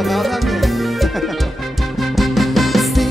สื้อขาวท่านนี่สี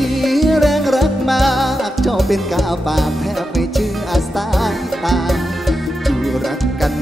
แรงรักมากเจ้าเป็นกาวปากแทบไม่เชื่อสายตาอยู่รักกัน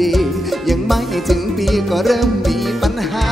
ดีๆ ยังไม่ถึงปีก็เริ่มมีปัญหา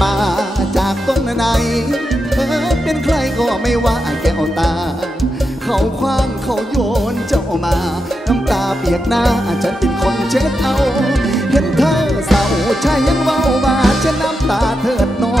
มาจากต้นไหนเธอเป็นใครก็ไม่ว่าแก้วตา เขาคว้างเขาโยนเจ้ามาน้ำตา เปียกหน้าฉันเป็นคนเช็ดเอา เห็นเธอเศร้าใจยังเว้าว่าฉันน้ำตาเถิดน้อ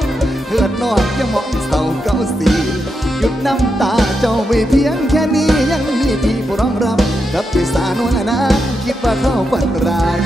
ยเถิดน้อยอย่ามองเศร้าเก้าสีหยุดน้ำตาเจ้าไว้เพียงแค่นี้ยังมีพี่ผู้รองรับรับด้วยสารวนาคิดว่าเข้าฝันร้าย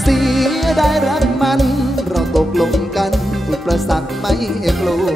เสียได้รักมัน เราตกลงกันอุปสรรคไม่กลัว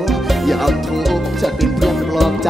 อย่าเอาทุกจะเป็นเพื่อนปลอบใจ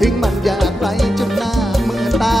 ถึงมันอยากไปจนหน้ามือตา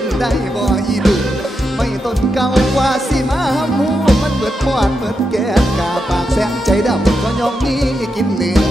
เป็นได้บ่อีดูไม่ต้นเก่ากว่าสิมาหมูมันเบิดพอดเบิดแก่กาปากแสงใจดำก็ยองนี้กินเนื้อ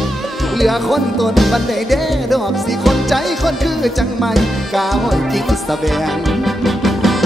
เหลือคนตนบันไดเด้ดอกสีคนใจคนคือจังไม่กาห้อยกิ่งสะแบง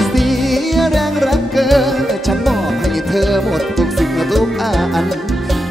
เสียแรงรักเกินฉันมอบให้เธอหมดทุกสิ่งทุกอัน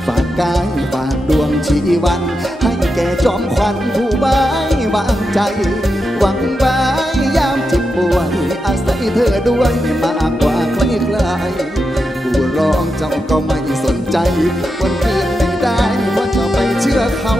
ฝากกายฝากดวงชีวัน ให้แก่จอมควันผู้บายวางใจ หวังว้ย เธอด้วยมากกว่าใครใครผู้ร้องเจ้าก็ไม่สนใจ วันคืนไม่ได้ว่าจะไปเชื่อเขา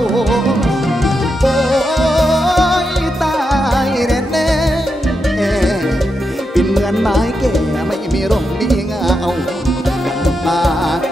โอ้ยตายแน่แน่ๆเป็นเหมือนไม้แก่ไม่มีร่มมีเงากันมา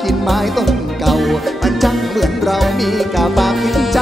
กินไม้ต้นเก่า มันจังเหมือนเรามีกาบากหินใจ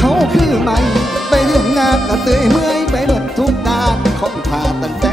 เขาคือไม่ไปเรื่องงานกระเตยเมื่อยไปหมดทุกการของผ่าตั้ง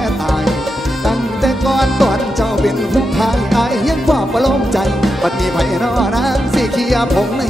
ดมีไผ่นอนางสีเขียวผงใน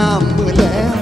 ๆยามมือแล้ว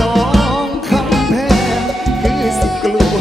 น้องคำแพงคือสิกลัว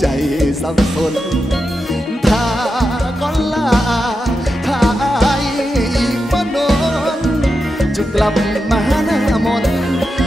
ใจสับสนถ้าก่อนลาถ้าอายอีกบ่นนจะกลับมาหน้ามน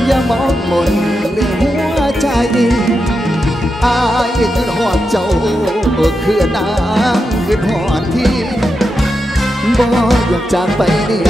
อย่ามองมนเรื่องหัวใจอายคือหอดเจ้าคือนางคือหอดที่ บ่อยากจากไปนี่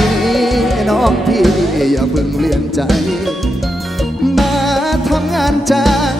น้องพี่อย่าเพิ่งเลี่ยนใจ มาทำงานจ้าง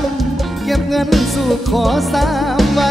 เก็บเงินสู่ขอสามไว้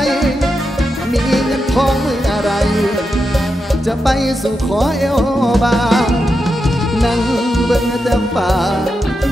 มีเงินทองเมื่อไร จะไปสู่ขอเอวบางนั่งเบิ่งแต่ฟ้า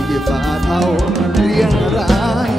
ที่ฟ้าเท่าเรียงราย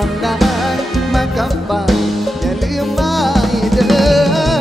สั่งได้มากับบ้านอย่าลืมไว้เด้อ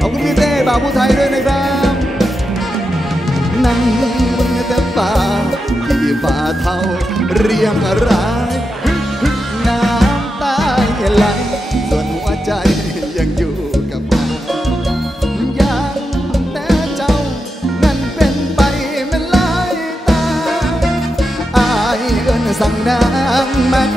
ขอบคุณพี่เต้บ่าวผู้ไทยด้วยนะครับนั่งบนแต่ป่าที่ฝ่าเท่าเรียงราย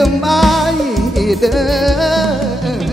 ลืมอ้ายเด้อ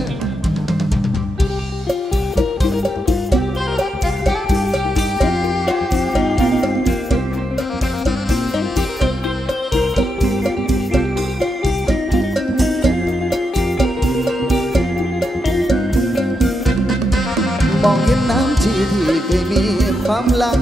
คยมีความหลัง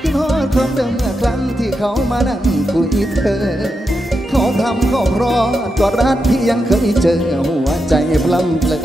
คิดฮอดความเดิมเมื่อครั้งที่เขามานั่งคุยเธอ เขาทำเขารอดกอรักที่ยังเคยเจอหัวใจพลัมเพลอ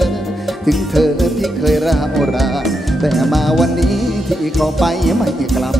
ถึงเธอที่เคยร้าวรานแต่มาวันนี้ที่เขาไปไม่กลับ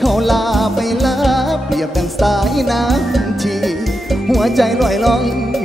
เขาลาไปลาเปรียบดังสายน้ำชีหัวใจลอยลอง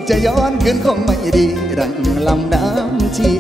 จะย้อนคืนคงไม่ดีดังลำน้ำชี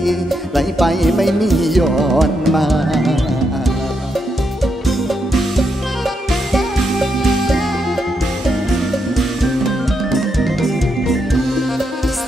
ไหลไปไม่มีย้อนมา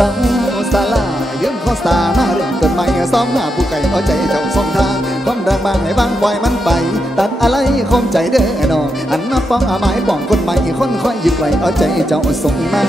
าวสาลายืมข้อสามาเริ่มต้นใหม่ซ้อมหน้าผู้ไก่เอาใจเจ้าสองทางความรักบางให้บางปล่อยมันไป ตัดอะไรคมใจเด้อน้องอันมาป้องอาหมายป้องคนใหม่คนคอยอยู่ไกลเอาใจเจ้าส่งมา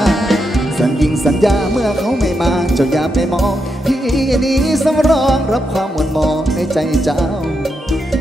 สัญญิงสัญญาเมื่อเขาไม่มาเจ้าอย่าไปมอง พี่นี้สำรองรับความหมดมองในใจเจ้า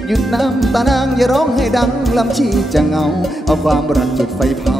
หยุดน้ำตานางอย่าร้องให้ดังลำชีจะเงา เอาความรักจุดไฟเผา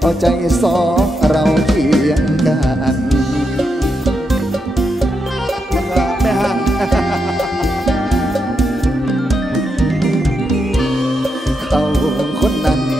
เอาใจสองเราเคียงกัน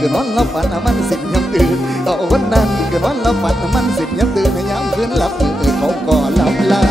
คนนั้นคือนอนแล้วฝันมันสิบยำตื่นเขาคนนั้นคือนอนแล้วฝันมันสิบยำตื่นในยามคืนหลับมือเขาก็หลับลา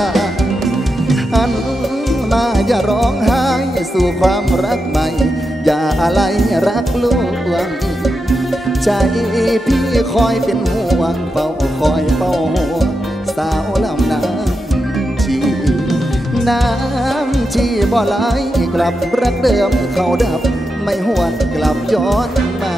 หันมาอย่าร้องไห้สู่ความรักใหม่ อย่าอะไรรักลวงใจพี่คอยเป็นห่วงเฝ้าคอยเฝ้าห่วงสาวลำน้ำชีน้ำชีบ่ไหลกลับรักเดิมเขาดับไม่หวนกลับย้อนมา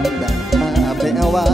เป็นดังมาแปลว่า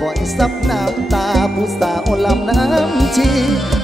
คอยซับน้ำตาผู้สาวลำน้ำชี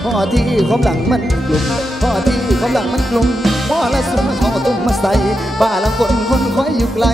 พ่อที่ความหลังมันกลุ่มพ่อที่ความหลังมันกลุ่มพ่อละสุนเขาตุ้มมาใส่ป้าละคนคนคอยอยู่ไกล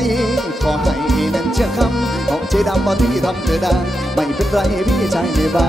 ขอให้นั่นเชื่อคำของใจดำบ่ที่ทำเธอได้ไม่เป็นไรพี่ชายไม่บ้า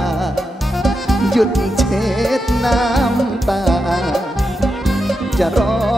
หยุดเช็ดน้ำตา จะรอ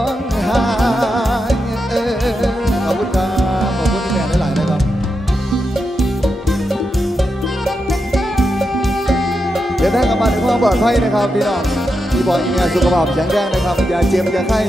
ความปลอดภัยนะครับพี่น้องพี่บอยอีเมียสุขภาพแข็งแรงนะครับ อย่าเจ็บอย่าไข้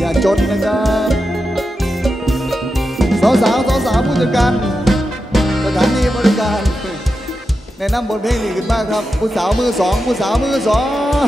อย่าจนนะครับสาวสาวสาวสาวผู้จัดการสถานีบริการในน้ำบนเพลงนี้ขึ้นมากครับ ผู้สาวมือสองผู้สาวมือสอง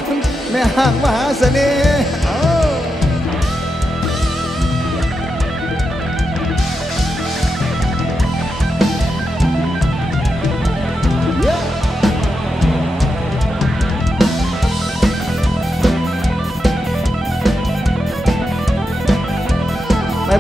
แม่ห่างมหาเสน่ห์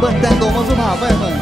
เบิ้ลแต่งตัวมาสุภาพไปเบิ้ล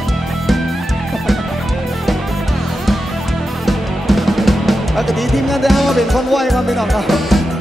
ปกติทีมงานได้ว่าเป็นคนไหวครับพี่น้องครับ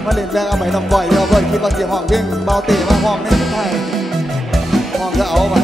มาเล่นแบงเอาใหม่น้ำบ่อยเดี๋ยวเพิ่นคิดว่าเสียห้องเพ่งเบาเตะมาห้องในที่ไทยห้องก็เอามา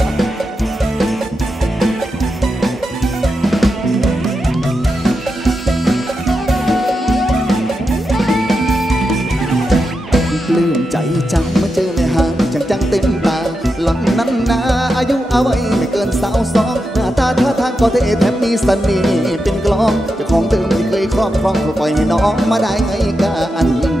ไว้ไม่เกินสาวสองหน้าตาท่าทางก็เท่แถมมีเสน่ห์เป็นกลองเจ้าของเดิมที่เคยครอบครองก็ปล่อยให้น้องมาได้ไงกัน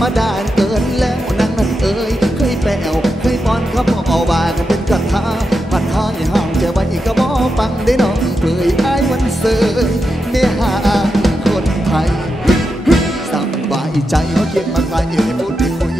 มาดาเกินแล้วนางนั้นเอ่ยเคยแปวเคยป้อนข้าวเอาบากันเป็นกระทาพันท้ายห้ามจะไว้ก็บอฟังได้น้องเผยอายวันเสยแม่หางคนไทยสบายใจเขาเขียนมาใครให้พูดได้คุย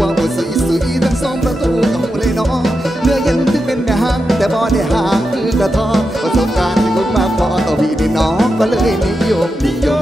ว่าโอ้สวยสวยทั้งสองประตูต้องเลยน้องเนื้อเย็นถึงเป็นแม่ห้างแต่บ่ได้ห่างคือกระทอประสบการณ์ที่คุณมาพอต่อพี่ได้น้องก็เลยนิยมนิยม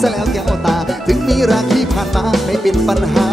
ซะแล้วแก้วตา ถึงมีรักที่ผ่านมาไม่เป็นปัญหา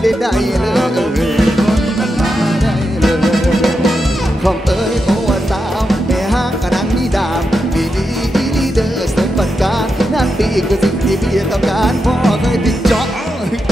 ได้ได้เลยของเอ๋ยโอวสาวแม่ห้างกระนังนี่ดามดีดีดีเดอร์สมบัติการนั่นดีคือสิ่งที่พี่ต้องการพ่อเคยติดจ๊อก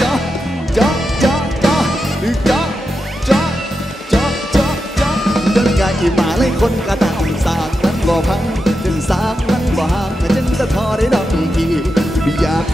จ๊อกจ๊อกจ๊อกจ๊อกจ๊อกจ๊อกจ๊อกจ๊อกจ๊อกจอกายอีหมาอลยคนกระตังสากมันบ่พังถึงสอกมันบ่ห่องจองจอะทอได้ดอก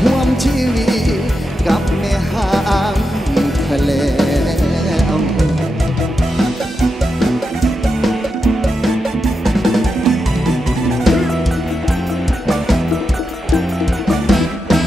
ห่วมชีวิตกับแม่หางทะเล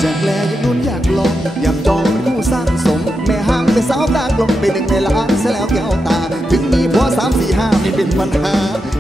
จากแลอยากนุ่นอยากลอง อยากจองเป็นคู่สร้างสม แม่ห้างเป็นสาวตากลมเป็นหนึ่งในล้านเสียแล้วแก้วตา ถึงมีผัวสามสี่ห้าไม่เป็นปัญหา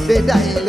ได้ได้เลย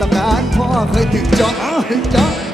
ต้องการพ่อเคยถึงจอถึงจอจอ